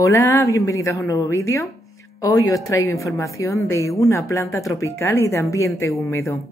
Hola, bienvenidos a un nuevo vídeo. Hoy os traigo información de una planta tropical y de ambiente húmedo.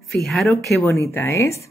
Fijaros qué bonita es.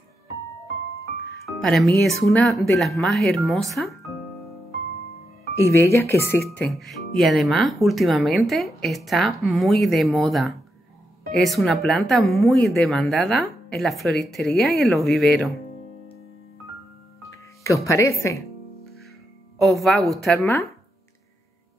Para mí es una de las más hermosas y bellas que existen. Y además, últimamente está muy de moda. Es una planta muy demandada en la floristería y en los viveros. ¿Qué os parece? ¿Os va a gustar más?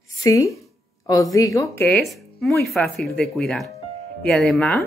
Sí, os digo que es muy fácil de cuidar. Y además,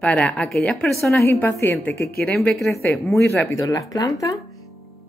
para aquellas personas impacientes que quieren ver crecer muy rápido las plantas,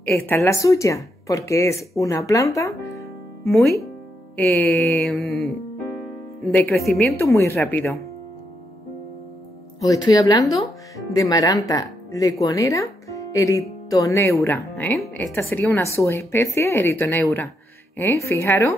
esta es la suya, porque es una planta muy eh, de crecimiento muy rápido. Os estoy hablando de Maranta lecuonera eritoneura. ¿eh? Esta sería una subespecie eritoneura. ¿eh? Fijaros,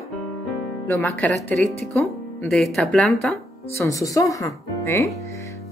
lo más característico de esta planta son sus hojas. ¿eh?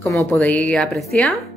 Como podéis apreciar,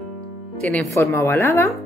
tienen forma ovalada.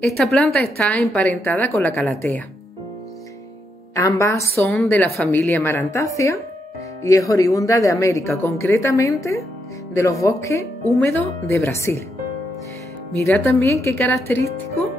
Esta planta está emparentada con la calatea. Ambas son de la familia Marantácea y es oriunda de América, concretamente de los bosques húmedos de Brasil. Mira también qué característico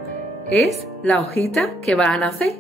es la hojita que va a nacer,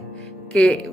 que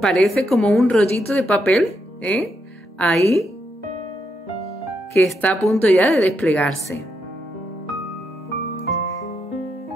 parece como un rollito de papel, ¿eh? ahí, que está a punto ya de desplegarse.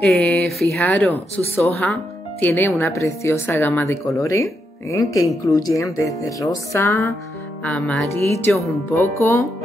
Eh, fijaros, sus hojas tienen una preciosa gama de colores ¿eh? que incluyen desde rosa, amarillos un poco,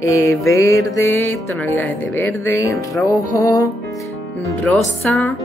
eh, verde, tonalidades de verde, rojo, rosa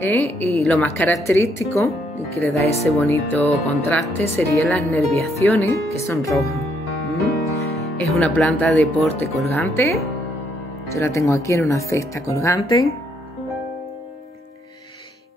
y lo más característico que le da ese bonito contraste serían las nerviaciones que son rojas. Es una planta de porte colgante, yo la tengo aquí en una cesta colgante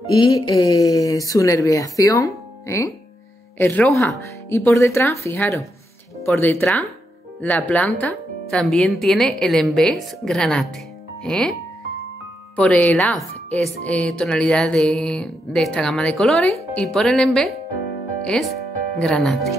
y eh, su nerviación es roja y por detrás, fijaros, por detrás la planta también tiene el embés granate. ¿eh? Por el haz es eh, tonalidad de, esta gama de colores y por el embés es granate.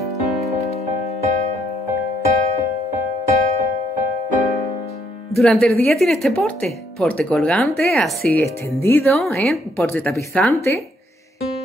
Durante el día tiene este porte, porte colgante, así extendido, ¿eh? porte tapizante,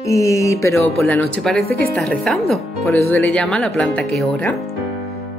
y, pero por la noche parece que está rezando, por eso se le llama la planta que ora.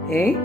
¿eh?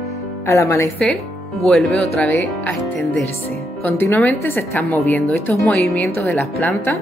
Al amanecer vuelve otra vez a extenderse. Continuamente se están moviendo. Estos movimientos de las plantas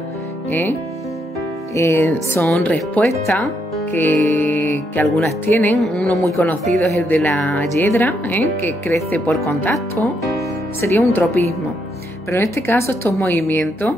¿eh? Eh, son respuestas que, algunas tienen. Uno muy conocido es el de la hiedra, ¿eh? que crece por contacto. Sería un tropismo. Pero en este caso estos movimientos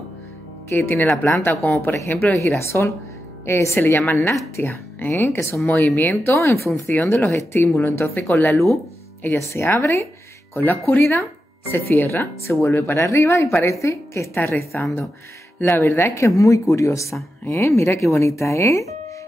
que tiene la planta, como por ejemplo el girasol, se le llaman nastias, que son movimientos en función de los estímulos. Entonces con la luz ella se abre, con la oscuridad se cierra, se vuelve para arriba y parece que está rezando. La verdad es que es muy curiosa. ¿eh? Mira qué bonita es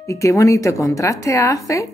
y qué bonito contraste hace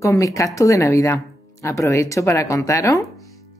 con mis cactus de Navidad. Aprovecho para contaros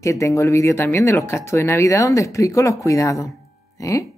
que tengo el vídeo también de los cactus de Navidad donde explico los cuidados. ¿eh?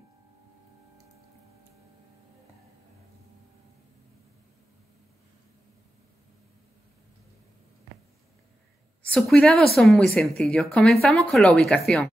Sus cuidados son muy sencillos. Comenzamos con la ubicación.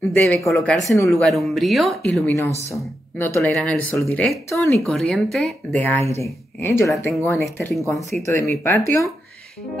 Debe colocarse en un lugar umbrío y luminoso. No toleran el sol directo ni corriente de aire. ¿eh? Yo la tengo en este rinconcito de mi patio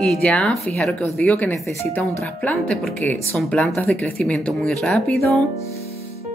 y ya fijaros que os digo que necesita un trasplante porque son plantas de crecimiento muy rápido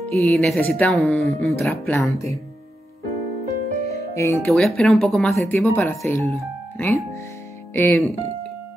y necesita un, trasplante. que voy a esperar un poco más de tiempo para hacerlo. ¿Eh? Eh,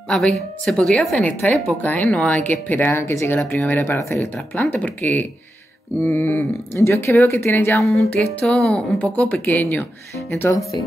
a ver, se podría hacer en esta época, ¿eh? no hay que esperar que llegue la primavera para hacer el trasplante, porque mm, yo es que veo que tiene ya un tiesto un poco pequeño. Entonces,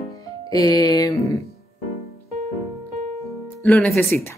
lo necesita.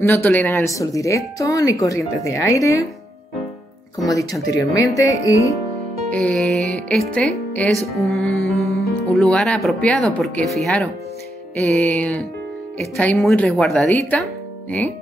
No toleran el sol directo ni corrientes de aire, como he dicho anteriormente, y este es un, un lugar apropiado porque fijaros, eh, estáis muy resguardadita ¿eh?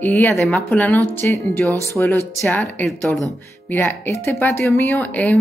Y además por la noche yo suelo echar el tordo. Mira, este patio mío es,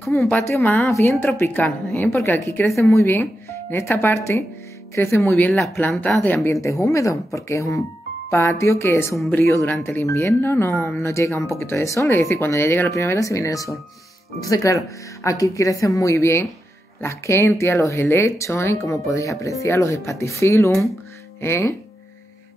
como un patio más bien tropical, ¿eh? porque aquí crecen muy bien, en esta parte crecen muy bien las plantas de ambientes húmedos, porque es un patio que es un brío durante el invierno, no, llega un poquito de sol, es decir, cuando ya llega la primavera se viene el sol. Entonces, claro, aquí crecen muy bien las kentias, los helechos, ¿eh? como podéis apreciar, los spatifilum. ¿eh?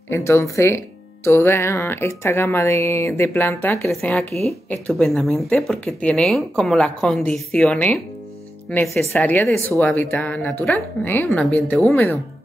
Entonces, toda esta gama de, plantas crecen aquí estupendamente porque tienen como las condiciones necesarias de su hábitat natural, ¿eh? un ambiente húmedo.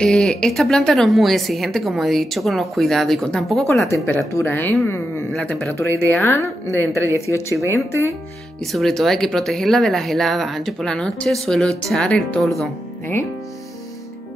Eh, esta planta no es muy exigente, como he dicho, con los cuidados y tampoco con la temperatura. ¿eh? Mm, la temperatura ideal de entre 18 y 20 y sobre todo hay que protegerla de las heladas. Yo por la noche suelo echar el tordo ¿eh?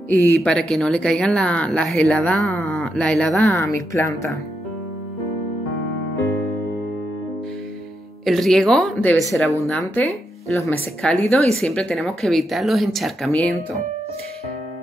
y para que no le caigan las heladas la helada a mis plantas. El riego debe ser abundante en los meses cálidos y siempre tenemos que evitar los encharcamientos.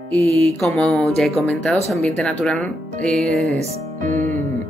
Y como ya he comentado, su ambiente natural es, mm,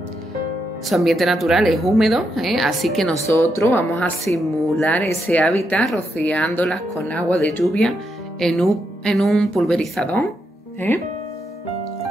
su ambiente natural es húmedo, ¿eh? así que nosotros vamos a simular ese hábitat rociándolas con agua de lluvia en un, en un pulverizador, ¿eh?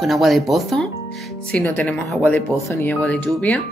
con agua de pozo. Si no tenemos agua de pozo ni agua de lluvia,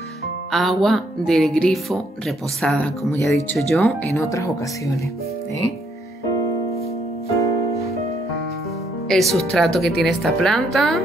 agua del grifo reposada, como ya he dicho yo en otras ocasiones. ¿eh? El sustrato que tiene esta planta.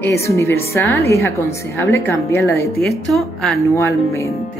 Es universal y es aconsejable cambiarla de tiesto anualmente.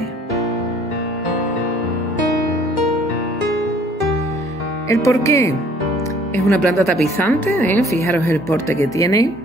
¿El por qué? Es una planta tapizante, ¿eh? fijaros el porte que tiene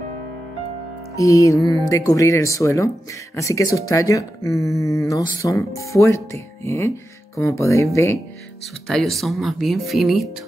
y mm, de cubrir el suelo, así que sus tallos mm, no son fuertes. ¿eh? Como podéis ver, sus tallos son más bien finitos.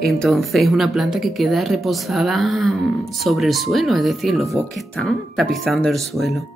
Entonces es una planta que queda reposada sobre el suelo, es decir, los bosques están tapizando el suelo.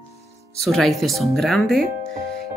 Sus raíces son grandes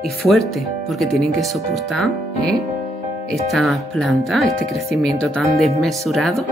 y fuertes porque tienen que soportar ¿eh? estas plantas, este crecimiento tan desmesurado.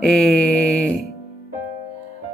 Eh,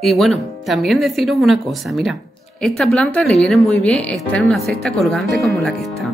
y bueno, también deciros una cosa, mira, esta planta le viene muy bien estar en una cesta colgante como la que está.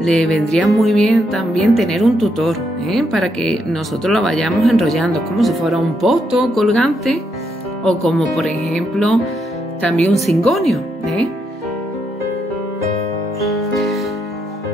Le vendría muy bien también tener un tutor ¿eh? para que nosotros la vayamos enrollando, como si fuera un posto colgante o como por ejemplo también un cingonio. ¿eh?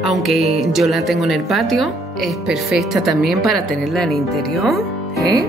Aunque yo la tengo en el patio, es perfecta también para tenerla en el interior. ¿eh?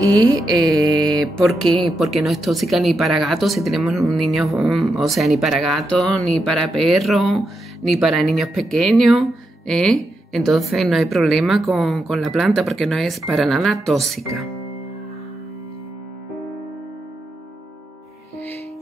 Y eh, porque, porque no es tóxica ni para gatos si tenemos niños, o sea, ni para gatos, ni para perros, ni para niños pequeños, ¿eh? entonces no hay problema con, con la planta porque no es para nada tóxica.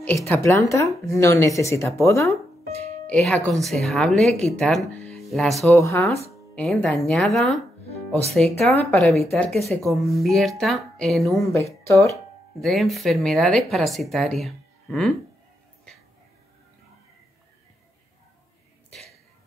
Esta planta no necesita poda, es aconsejable quitar las hojas ¿eh? dañadas o seca para evitar que se convierta en un vector de enfermedades parasitarias.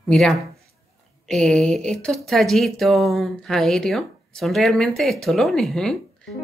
Mira, eh, estos tallitos aéreos son realmente estolones ¿eh?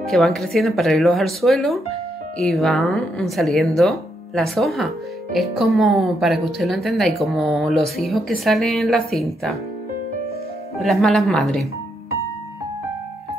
que van creciendo paralelos al suelo y van saliendo las hojas. Es como, para que usted lo entienda, y como los hijos que salen en la cinta, las malas madres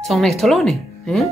son estolones. ¿eh?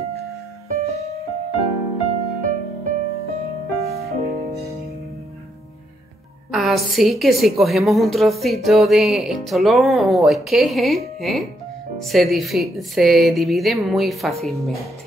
Así que si cogemos un trocito de estolón o esqueje, ¿eh? se, se divide muy fácilmente.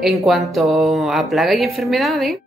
En cuanto a plagas y enfermedades,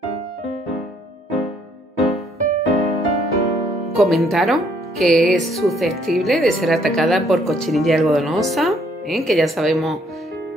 comentaron que es susceptible de ser atacada por cochinilla algodonosa, ¿eh? que ya sabemos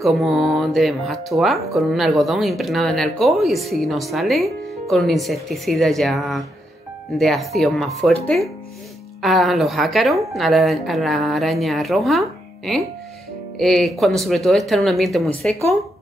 cómo debemos actuar con un algodón impregnado en alcohol y si no sale con un insecticida ya de acción más fuerte, a los ácaros, a la, araña roja, ¿eh? Eh, cuando sobre todo está en un ambiente muy seco,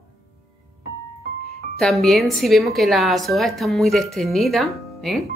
también si vemos que las hojas están muy desteñidas, ¿eh?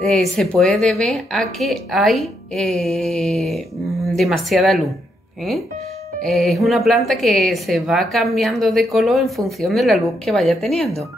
Eh, se puede deber a que hay eh, demasiada luz. Es una planta que se va cambiando de color en función de la luz que vaya teniendo.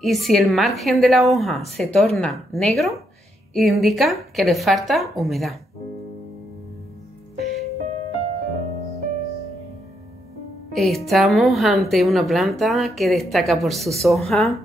Y si el margen de la hoja se torna negro, indica que le falta humedad. Estamos ante una planta que destaca por sus hojas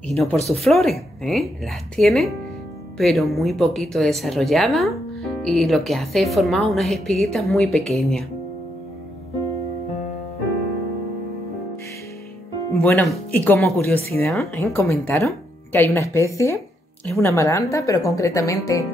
y no por sus flores. ¿eh? Las tiene, pero muy poquito desarrolladas y lo que hace es formar unas espiguitas muy pequeñas. Bueno, y como curiosidad, ¿eh? comentaron que hay una especie, es una amaranta, pero concretamente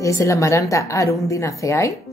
es la amaranta arundinaceae,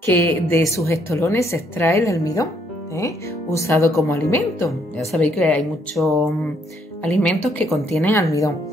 que de sus estolones se extrae el almidón, ¿eh? usado como alimento. Ya sabéis que hay muchos mm, alimentos que contienen almidón.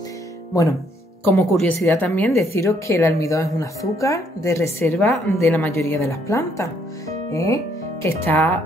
Bueno, como curiosidad también deciros que el almidón es un azúcar de reserva de la mayoría de las plantas, ¿eh? Que está,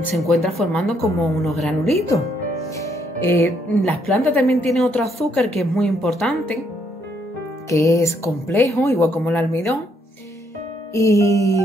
se encuentra formando como unos granulitos. Eh, las plantas también tienen otro azúcar que es muy importante, que es complejo, igual como el almidón, y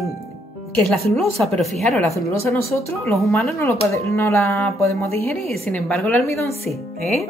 que es la celulosa, pero fijaros, la celulosa nosotros, los humanos, no, la podemos digerir, sin embargo el almidón sí. ¿eh?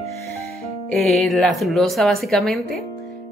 Eh, la celulosa básicamente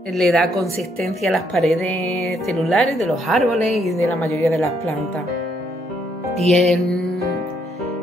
le da consistencia a las paredes celulares de los árboles y de la mayoría de las plantas. Y el,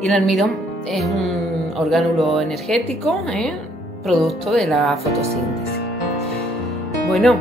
y almidón es un orgánulo energético, ¿eh? producto de la fotosíntesis. Bueno,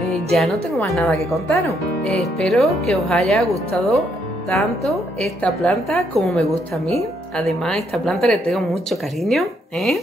eh, ya no tengo más nada que contaros. espero que os haya gustado tanto esta planta como me gusta a mí. Además, esta planta le tengo mucho cariño, ¿eh?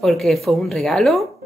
porque fue un regalo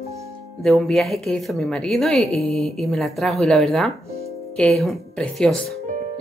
de un viaje que hizo mi marido y, me la trajo y la verdad que es preciosa.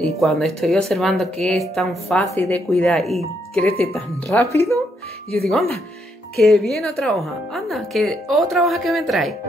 Y cuando estoy observando que es tan fácil de cuidar y crece tan rápido, yo digo, anda, que viene otra hoja, anda, que otra hoja que me trae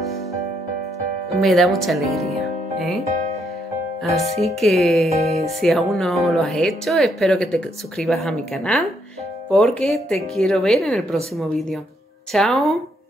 me da mucha alegría. ¿eh? Así que si aún no lo has hecho, espero que te suscribas a mi canal porque te quiero ver en el próximo vídeo. Chao.